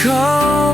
เขา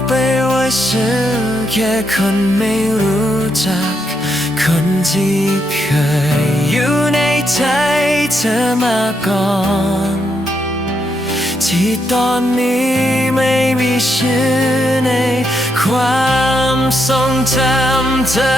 ไปไว้าฉัอแค่คนไม่รู้จัก คนที่เคยอยู่ในใจเธอมาก่อน ที่ตอนนี้ไม่มีชื่อในความทรงจำเธอ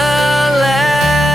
แล้ว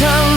town